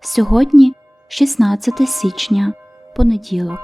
Сьогодні 16 січня, понеділок.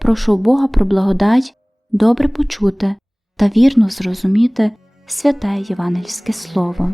Прошу Бога про благодать добре почути та вірно зрозуміти святе Євангельське Слово.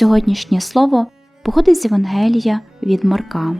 Сьогоднішнє слово походить з Євангелія від Марка.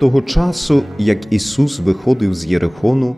Того часу, як Ісус виходив з Єрихону,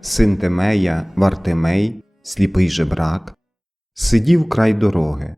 син Темея Вартимей, сліпий жебрак, сидів край дороги.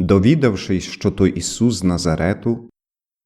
Довідавшись, що то Ісус з Назарету,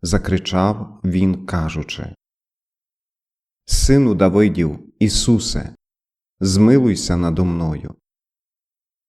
закричав він, кажучи: Сину Давидів, Ісусе, змилуйся надо мною.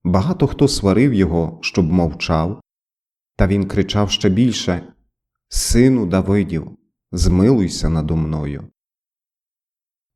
Багато хто сварив його, щоб мовчав, та він кричав ще більше: Сину Давидів, змилуйся надо мною.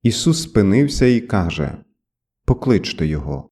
Ісус спинився і каже Покличте його.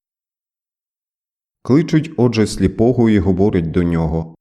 Кличуть, отже, сліпого і говорять до нього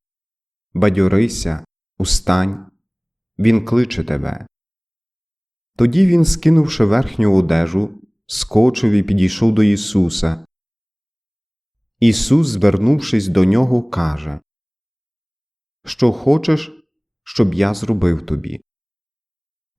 Бадьорися, устань, він кличе тебе. Тоді він, скинувши верхню одежу, скочив і підійшов до Ісуса. Ісус, звернувшись до нього, каже Що хочеш, щоб я зробив тобі?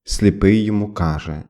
Сліпий йому каже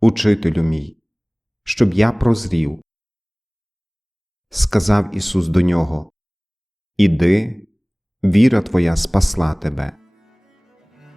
Учителю мій, щоб я прозрів. Сказав Ісус до нього Іди, віра твоя спасла тебе.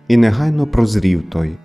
І негайно прозрів той,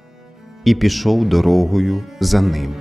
і пішов дорогою за ним.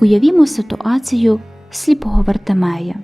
Уявімо ситуацію сліпого Вартимея.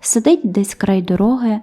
Сидить десь край дороги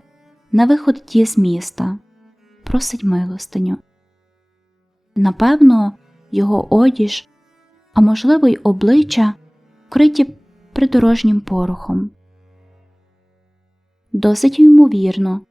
на виході з міста, просить милостиню. Напевно, його одіж, а можливо, й обличчя вкриті придорожнім порохом. Досить ймовірно,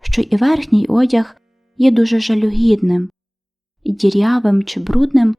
що і верхній одяг є дуже жалюгідним, дірявим чи брудним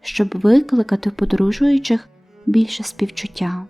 щоб викликати в подорожуючих більше співчуття.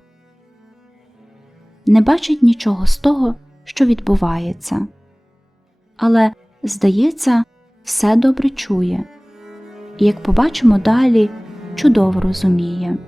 Не бачить нічого з того, що відбувається, але, здається, все добре чує, і, як побачимо далі, чудово розуміє.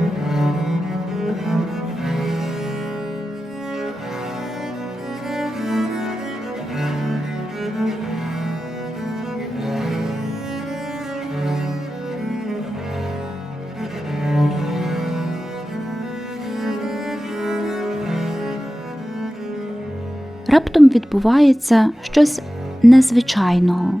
Відбувається щось незвичайного.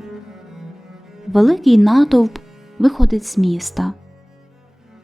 Великий натовп виходить з міста.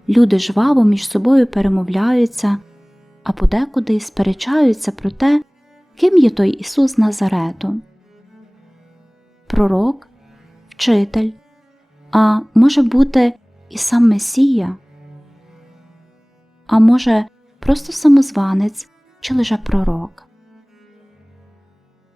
Люди жваво між собою перемовляються, а подекуди сперечаються про те, ким є той Ісус Назарету. Пророк, вчитель, а може бути і сам Месія, а може, просто самозванець чи лише пророк.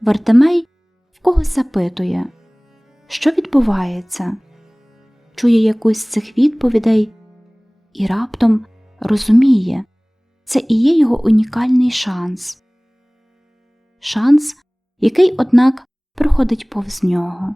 Вартимей в когось запитує, що відбувається, чує якусь з цих відповідей і раптом розуміє, це і є його унікальний шанс, шанс, який, однак, проходить повз нього.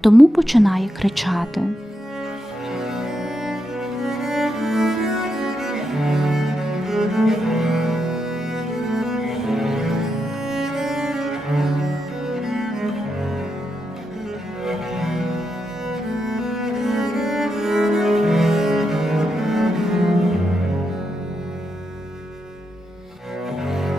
Тому починає кричати.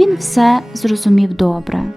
Він все зрозумів добре,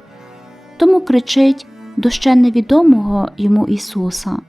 тому кричить до ще невідомого йому Ісуса,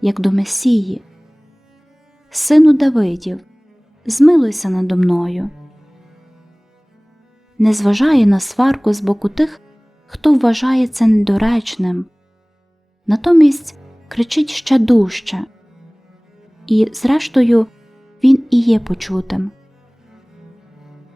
як до Месії. Сину Давидів, змилуйся надо мною. Не зважає на сварку з боку тих, хто вважає це недоречним, натомість кричить ще дужче, і, зрештою, він і є почутим.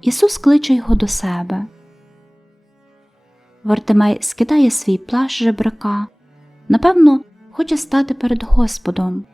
Ісус кличе його до себе. Вартимей скидає свій плащ жебрака, напевно, хоче стати перед Господом,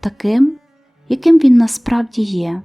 таким, яким він насправді є,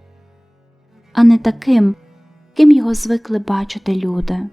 а не таким, ким його звикли бачити люди.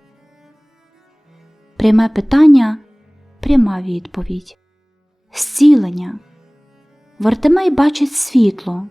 Пряме питання пряма відповідь. Зцілення. Вартимей бачить світло,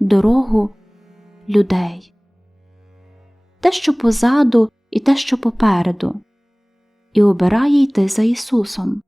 дорогу людей, те, що позаду, і те, що попереду, і обирає йти за Ісусом.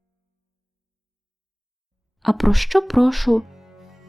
А про що прошу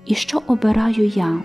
і що обираю я?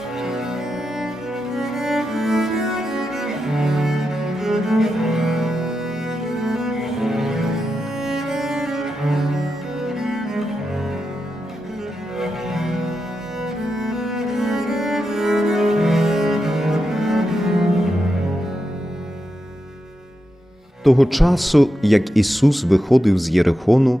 Того часу, як Ісус виходив з Єрихону,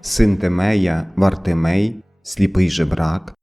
син Темея Вартимей, сліпий жебрак,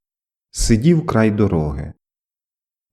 сидів край дороги.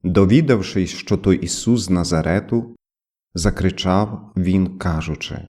Довідавшись, що то Ісус з Назарету, закричав він, кажучи: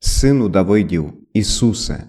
Сину Давидів, Ісусе,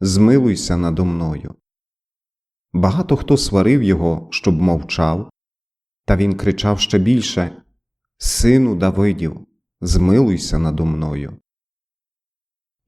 змилуйся надо мною. Багато хто сварив його, щоб мовчав, та він кричав ще більше: Сину Давидів, змилуйся надо мною.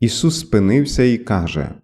Ісус спинився і каже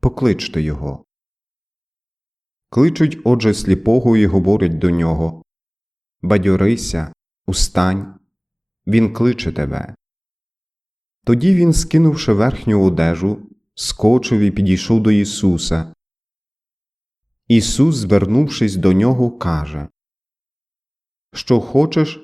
Покличте його. Кличуть, отже, сліпого і говорять до нього Бадьорися, устань, він кличе тебе. Тоді він, скинувши верхню одежу, скочив і підійшов до Ісуса. Ісус, звернувшись до нього, каже Що хочеш,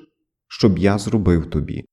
щоб я зробив тобі?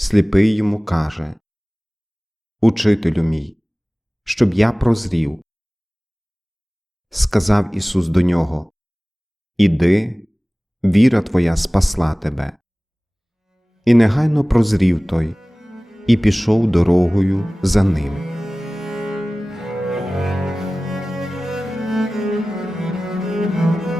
Сліпий йому каже Учителю мій, щоб я прозрів. Сказав Ісус до нього Іди, віра твоя спасла тебе. І негайно прозрів той, і пішов дорогою за ним.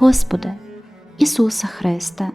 Господи, Ісуса Христе,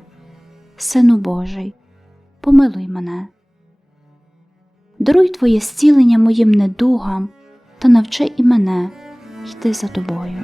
Сину Божий, помилуй мене. Даруй Твоє зцілення моїм недугам та навчи і мене йти за Тобою.